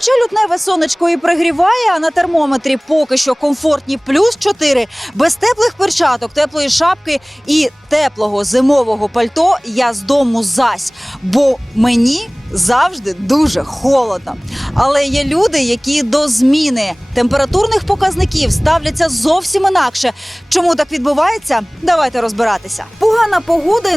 Хоча лютневе сонечко і пригріває, а на термометрі поки що комфортні плюс 4, без теплих перчаток, теплої шапки і теплого зимового пальто я з дому зась, бо мені завжди дуже холодно. Але є люди, які до зміни температурних показників ставляться зовсім інакше. Чому так відбувається? Давайте розбиратися. Погана погода і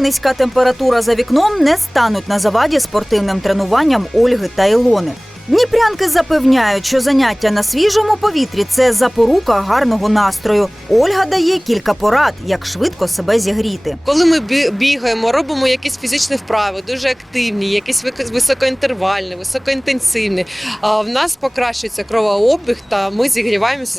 низька температура за вікном не стануть на заваді спортивним тренуванням Ольги та Ілони. Дніпрянки запевняють, що заняття на свіжому повітрі це запорука гарного настрою. Ольга дає кілька порад, як швидко себе зігріти. Коли ми бігаємо, робимо якісь фізичні вправи, дуже активні, якісь високоінтервальні, високоінтенсивні, а в нас покращується кровообіг, та ми зігріваємося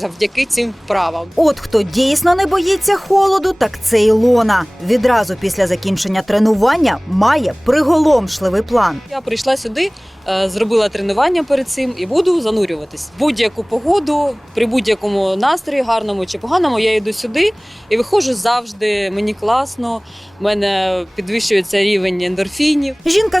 завдяки цим вправам. От хто дійсно не боїться холоду, так це Ілона. Відразу після закінчення тренування має приголомшливий план. Я прийшла сюди, е, зробила тренування перед цим і буду занурюватись. В будь-яку погоду, при будь-якому настрої, гарному чи поганому, я йду сюди і виходжу завжди. Мені класно, в мене підвищується рівень ендорфінів. Жінка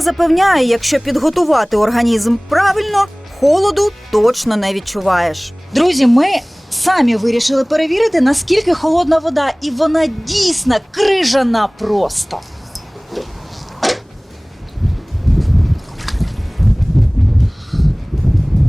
запевняє, якщо підготувати організм правильно, холоду точно не відчуваєш. Друзі, ми самі вирішили перевірити, наскільки холодна вода, і вона дійсно крижана просто.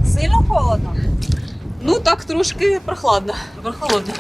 Сильно холодно. Ну так трошки прохладно. Прохолодно.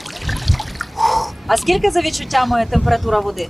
А скільки за відчуттями температура води?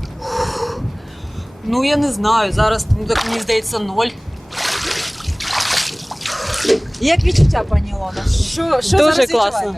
Ну я не знаю. Зараз ну, так мені здається ноль. Як відчуття, пані Ілона? Що, що Дуже зараз класно.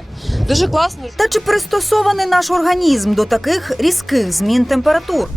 Дуже класно. Та чи пристосований наш організм до таких різких змін температур?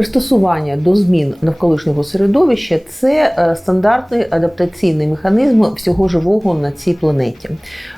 Пристосування до змін навколишнього середовища це е, стандартний адаптаційний механізм всього живого на цій планеті.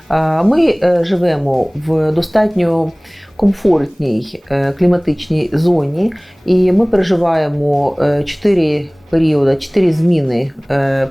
Е, Ми е, живемо в достатньо комфортній кліматичній зоні, і ми переживаємо чотири періоди, чотири зміни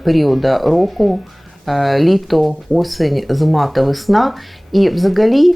періода року. Літо, осень, зима та весна. І взагалі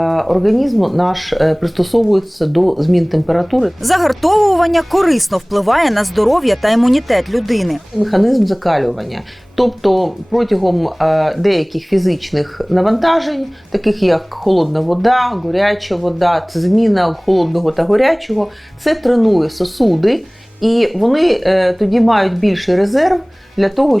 організм наш е, пристосовується до змін температури Загартовування корисно впливає на здоров'я та імунітет людини. механізм закалювання. Тобто протягом е, деяких фізичних навантажень, таких як холодна вода, гаряча вода, це зміна холодного та гарячого, це тренує сосуди, і вони е, тоді мають більший резерв для того,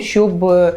щоб е,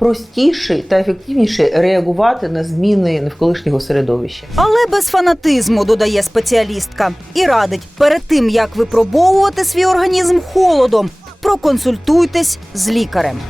простіше та ефективніше реагувати на зміни навколишнього середовища. Але без фанатизму, додає спеціалістка, і радить перед тим як випробовувати свій організм холодом, проконсультуйтесь з лікарем.